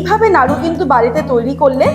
এইভাবে নাড়ু কিন্তু বাড়িতে তৈরি করলে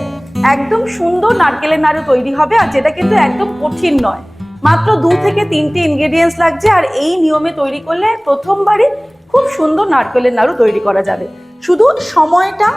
একদম সুন্দর নারকেলের নাড়ু তৈরি হবে আর যেটা কিন্তু একদম কঠিন নয়। মাত্র দু থেকে তিনটে ইনগ্রেডিয়েন্টস লাগছে আর এই নিয়মে তৈরি করলে প্রথমবারই খুব সুন্দর নারকেলের নাড়ু তৈরি করা যাবে। শুধু সময়টা,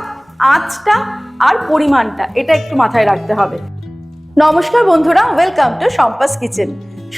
আঁচটা আর পরিমাণটা এটা একটু মাথায় রাখতে হবে। নমস্কার বন্ধুরা ওয়েলকাম টু সম্পাস কিচেন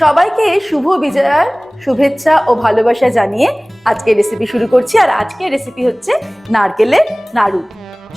সবাইকে শুভ বিজয়ার শুভেচ্ছা ও ভালোবাসা জানিয়ে আজকে রেসিপি শুরু করছি আর আজকের রেসিপি হচ্ছে নারকেলের নাড়ু।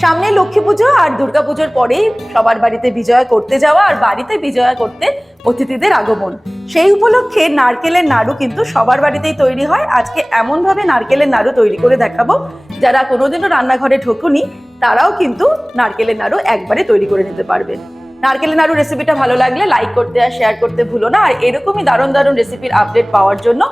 সামনে লক্ষ্মী পুজো আর দুর্গা পুজোর পরেই সবার বাড়িতে বিজয়া করতে যাওয়া আর বাড়িতে বিজয়া করতে অতিথিদের আগমন। সেই উপলক্ষে নারকেলের নাড়ু কিন্তু সবার বাড়িতেই তৈরি হয়। আজকে এমনভাবে নারকেলের নাড়ু তৈরি করে দেখাবো। যারা কোনোদিনও রান্নাঘরে ঢোকুনি, তারাও কিন্তু নারকেলের নাড়ু একবারে তৈরি করে নিতে পারবেন। নারকেলের নাড়ু রেসিপিটা ভালো লাগলে লাইক করতে আর শেয়ার করতে ভুলো না। আর এরকমই দারুণ দারুণ রেসিপির আপডেট পাওয়ার জন্য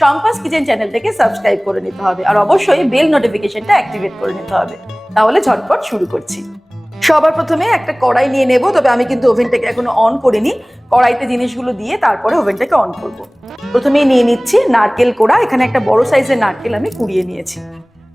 সম্পাস কিচেন চ্যানেলটাকে সাবস্ক্রাইব করে নিতে হবে। আর অবশ্যই বেল নোটিফিকেশনটা অ্যাক্টিভেট করে নিতে হবে। তাহলে ঝটপট শুরু করছি। সবার প্রথমে একটা কড়াই নিয়ে নেব, তবে আমি কিন্তু ওভেনটাকে এখনও অন করিনি। কড়াইতে জিনিসগুলো দিয়ে তারপরে ওভেনটাকে অন করব। প্রথমেই নিয়ে নিচ্ছি নারকেল কোড়া। এখানে একটা বড় সাইজের নারকেল আমি কুড়িয়ে নিয়েছি।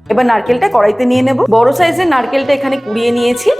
এবার নারকেলটা কড়াইতে নিয়ে নেব। বড় সাইজের নারকেলটা এখানে কুড়িয়ে নিয়েছি।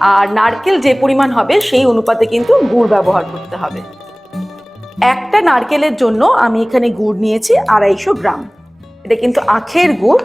আর নারকেল যে পরিমাণ হবে, সেই অনুপাতে কিন্তু গুড় ব্যবহার করতে হবে। একটা নারকেলের জন্য আমি এখানে গুড় নিয়েছি আড়াইশো গ্রাম। এটা কিন্তু আখের গুড়।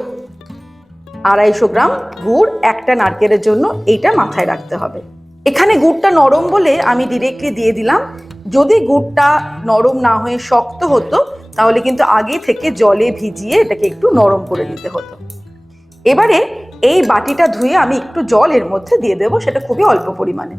আড়াইশো গ্রাম গুড় একটা নারকেলের জন্য এইটা মাথায় রাখতে হবে। এখানে গুড়টা নরম বলে আমি ডিরেক্টলি দিয়ে দিলাম। যদি গুড়টা নরম না হয়ে শক্ত হতো, তাহলে কিন্তু আগে থেকে জলে ভিজিয়ে এটাকে একটু নরম করে নিতে হতো। এবারে এই বাটিটা ধুয়ে আমি একটু জল এর মধ্যে দিয়ে দেবো, সেটা খুবই অল্প পরিমাণে।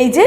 এই যে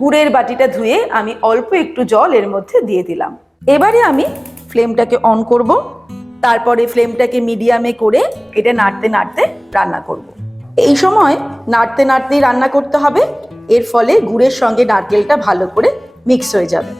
গুড়ের বাটিটা ধুয়ে আমি অল্প একটু জল এর মধ্যে দিয়ে দিলাম। এবারে আমি ফ্লেমটাকে অন করব। তারপরে ফ্লেমটাকে মিডিয়ামে করে এটা নাড়তে নাড়তে রান্না করব। এই সময় নাড়তে নাড়তেই রান্না করতে হবে, এর ফলে গুড়ের সঙ্গে নারকেলটা ভালো করে মিক্স হয়ে যাবে।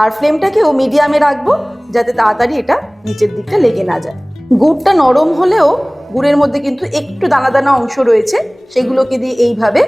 আর ফ্লেমটাকেও মিডিয়ামে রাখব যাতে তাড়াতাড়ি এটা নিচের দিকটা লেগে না যায়। গুড়টা নরম হলেও গুড়ের মধ্যে কিন্তু একটু দানা দানা অংশ রয়েছে, সেগুলোকে দিয়ে এইভাবে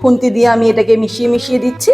খুন্তি দিয়ে আমি এটাকে মিশিয়ে মিশিয়ে দিচ্ছি।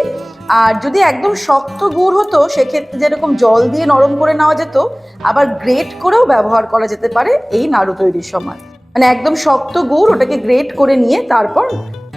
আর যদি একদম শক্ত গুড় হতো, সেক্ষেত্রে যেরকম জল দিয়ে নরম করে নেওয়া যেত, আবার গ্রেট করেও ব্যবহার করা যেতে পারে এই নাড়ু তৈরির সময়। মানে একদম শক্ত গুড় ওটাকে গ্রেট করে নিয়ে তারপর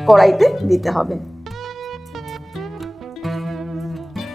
কড়াইতে দিতে হবে।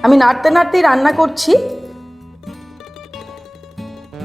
আমি নাড়তে নাড়তেই রান্না করছি।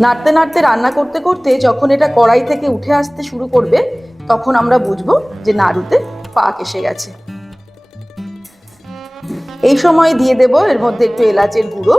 নাড়তে নাড়তে রান্না করতে করতে যখন এটা কড়াই থেকে উঠে আসতে শুরু করবে, তখন আমরা বুঝব যে নাড়ুতে পাক এসে গেছে। এই সময় দিয়ে দেব, এর মধ্যে একটু এলাচের গুঁড়ো।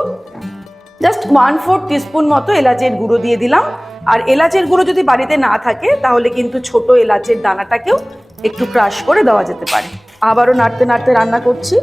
জাস্ট ওয়ান ফোর টিস্পুন মতো এলাচের গুঁড়ো দিয়ে দিলাম। আর এলাচের গুঁড়ো যদি বাড়িতে না থাকে, তাহলে কিন্তু ছোট এলাচের দানাটাকেও একটু ক্রাশ করে দেওয়া যেতে পারে। আবারও নাড়তে নাড়তে রান্না করছি।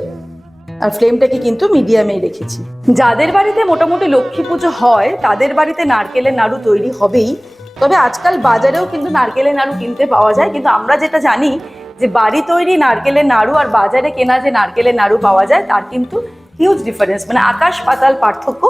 আর ফ্লেমটাকে কিন্তু মিডিয়ামেই রেখেছি। যাদের বাড়িতে মোটামুটি লক্ষ্মী পুজো হয়, তাদের বাড়িতে নারকেলের নাড়ু তৈরি হবেই। তবে আজকাল বাজারেও কিন্তু নারকেলের নাড়ু কিনতে পাওয়া যায়। কিন্তু আমরা যেটা জানি যে বাড়ি তৈরি নারকেলের নাড়ু আর বাজারে কেনা যে নারকেলের নাড়ু পাওয়া যায়, তার কিন্তু হিউজ ডিফারেন্স মানে আকাশ পাতাল পার্থক্য।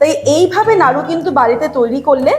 তাই এইভাবে নাড়ু কিন্তু বাড়িতে তৈরি করলে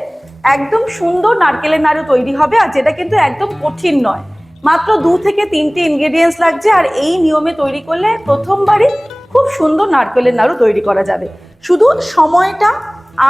একদম সুন্দর নারকেলের নাড়ু তৈরি হবে আর যেটা কিন্তু একদম কঠিন নয়। মাত্র দু থেকে তিনটে ইনগ্রেডিয়েন্টস লাগছে আর এই নিয়মে তৈরি করলে প্রথমবারই খুব সুন্দর নারকেলের নাড়ু তৈরি করা যাবে। শুধু সময়টা,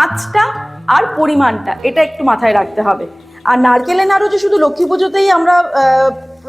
আঁচটা আর পরিমাণটা, এটা একটু মাথায় রাখতে হবে। আর নারকেলের নাড়ু যে শুধু লক্ষ্মী পুজোতেই আমরা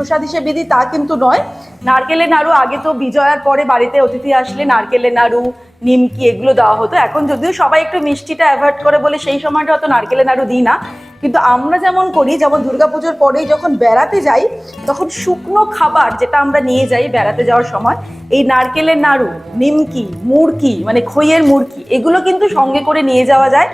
প্রসাদ হিসেবে দিই, তা কিন্তু নয়। নারকেলের নাড়ু, আগে তো বিজয়ার পরে বাড়িতে অতিথি আসলে নারকেলের নাড়ু, নিমকি এগুলো দেওয়া হতো। এখন যদিও সবাই একটু মিষ্টিটা অ্যাভয়েড করে বলে সেই সময়টা হয়তো নারকেলের নাড়ু দিই না। কিন্তু আমরা যেমন করি, যেমন দুর্গাপুজোর পরেই যখন বেড়াতে যাই, তখন শুকনো খাবার যেটা আমরা নিয়ে যাই বেড়াতে যাওয়ার সময়, এই নারকেলের নাড়ু, নিমকি মুড়কি মানে খইয়ের মুড়কি এগুলো কিন্তু সঙ্গে করে নিয়ে যাওয়া যায়।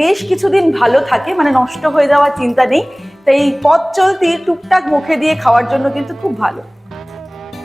বেশ কিছুদিন ভালো থাকে মানে নষ্ট হয়ে যাওয়ার চিন্তা নেই। তাই পথ চলতি টুকটাক মুখে দিয়ে খাওয়ার জন্য কিন্তু খুব ভালো।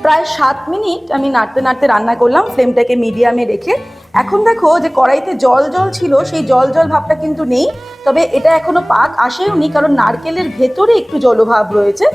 প্রায় সাত মিনিট আমি নাড়তে নাড়তে রান্না করলাম, ফ্লেমটাকে মিডিয়ামে রেখে। এখন দেখো যে কড়াইতে জল জল ছিল, সেই জল জল ভাবটা কিন্তু নেই। তবে এটা এখনও পাক আসেওনি, কারণ নারকেলের ভেতরে একটু জলভাব রয়েছে,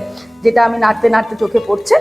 যেটা আমি নাড়তে নাড়তে চোখে পড়ছে।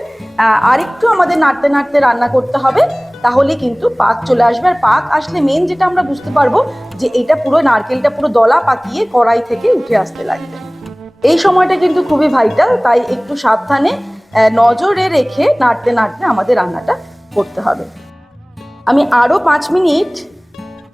আর একটু আমাদের নাড়তে নাড়তে রান্না করতে হবে, তাহলে কিন্তু পাক চলে আসবে। আর পাক আসলে মেন যেটা আমরা বুঝতে পারব, যে এটা পুরো নারকেলটা পুরো দলা পাকিয়ে কড়াই থেকে উঠে আসতে লাগবে। এই সময়টা কিন্তু খুবই ভাইটাল তাই একটু সাবধানে নজরে রেখে নাড়তে নাড়তে আমাদের রান্নাটা করতে হবে। আমি আরও পাঁচ মিনিট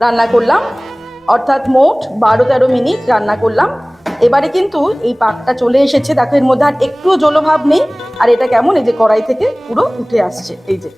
রান্না করলাম, অর্থাৎ মোট বারো তেরো মিনিট রান্না করলাম। এবারে কিন্তু এই পাকটা চলে এসেছে। দেখো, এর মধ্যে আর একটুও জলভাব নেই, আর এটা কেমন? এই যে কড়াই থেকে পুরো উঠে আসছে, এই যে।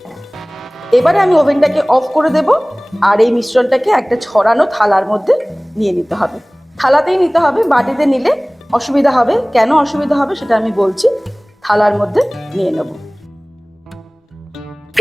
এবারে আমি ওভেনটাকে অফ করে দেব, আর এই মিশ্রণটাকে একটা ছড়ানো থালার মধ্যে নিয়ে নিতে হবে। থালাতেই নিতে হবে, বাটিতে নিলে অসুবিধা হবে? কেন অসুবিধা হবে সেটা আমি বলছি। থালার মধ্যে নিয়ে নেব।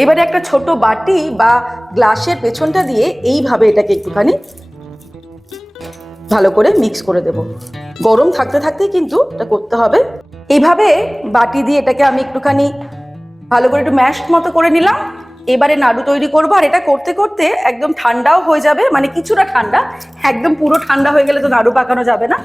এবারে একটা ছোট বাটি বা গ্লাসের পেছনটা দিয়ে এইভাবে এটাকে একটুখানি ভালো করে মিক্স করে দেব। গরম থাকতে থাকতেই কিন্তু এটা করতে হবে। এইভাবে বাটি দিয়ে এটাকে আমি একটুখানি ভালো করে একটু ম্যাশ মতো করে নিলাম। এবারে নাড়ু তৈরি করব আর এটা করতে করতে একদম ঠান্ডাও হয়ে যাবে। মানে কিছুটা ঠান্ডা, একদম পুরো ঠান্ডা হয়ে গেলে তো নাড়ু পাকানো যাবে না।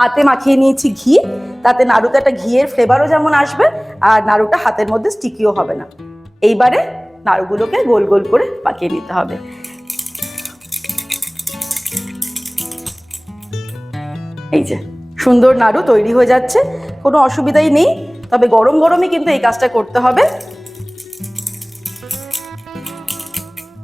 হাতে মাখিয়ে নিয়েছি ঘি, তাতে নাড়ুতে একটা ঘিয়ের ফ্লেভারও যেমন আসবে, আর নাড়ুটা হাতের মধ্যে স্টিকিও হবে না। এইবারে নাড়ুগুলোকে গোল গোল করে পাকিয়ে নিতে হবে। এই যে, সুন্দর নাড়ু তৈরি হয়ে যাচ্ছে, কোনো অসুবিধাই নেই, তবে গরম গরমই কিন্তু এই কাজটা করতে হবে।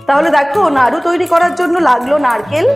তাহলে দেখো, নাড়ু তৈরি করার জন্য লাগল নারকেল,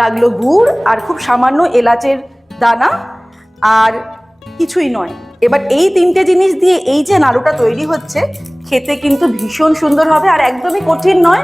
লাগল গুড়, আর খুব সামান্য এলাচের দানা আর কিছুই নয়। এবার এই তিনটে জিনিস দিয়ে এই যে নাড়ুটা তৈরি হচ্ছে, খেতে কিন্তু ভীষণ সুন্দর হবে আর একদমই কঠিন নয়।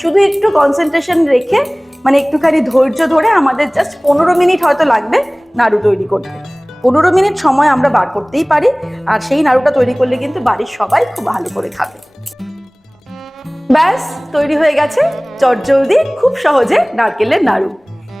শুধু একটু কনসেন্ট্রেশন রেখে মানে একটুখানি ধৈর্য ধরে আমাদের জাস্ট পনেরো মিনিট হয়তো লাগবে নাড়ু তৈরি করতে। পনেরো মিনিট সময় আমরা বার করতেই পারি আর সেই নাড়ুটা তৈরি করলে কিন্তু বাড়ির সবাই খুব ভালো করে খাবে। ব্যাস, তৈরি হয়ে গেছে চটজলদি, খুব সহজে নারকেলের নাড়ু।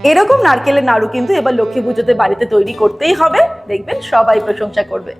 এরকম নারকেলের নাড়ু কিন্তু এবার লক্ষ্মী পুজোতে বাড়িতে তৈরি করতেই হবে। দেখবেন সবাই প্রশংসা করবে।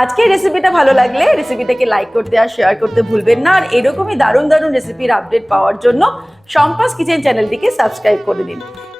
আজকের রেসিপিটা ভালো লাগলে রেসিপিটাকে লাইক করতে আর শেয়ার করতে ভুলবেন না। আর এরকমই দারুণ দারুণ রেসিপির আপডেট পাওয়ার জন্য সম্পাস কিচেন চ্যানেলটিকে সাবস্ক্রাইব করে দিন।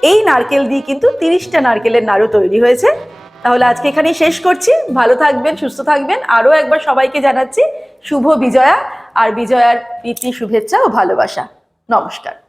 এই নারকেল দিয়ে কিন্তু তিরিশটা নারকেলের নাড়ু তৈরি হয়েছে। তাহলে আজকে এখানেই শেষ করছি। ভালো থাকবেন, সুস্থ থাকবেন। আরও একবার সবাইকে জানাচ্ছি শুভ বিজয়া। আর বিজয়ার প্রীতি, শুভেচ্ছা ও ভালোবাসা। নমস্কার।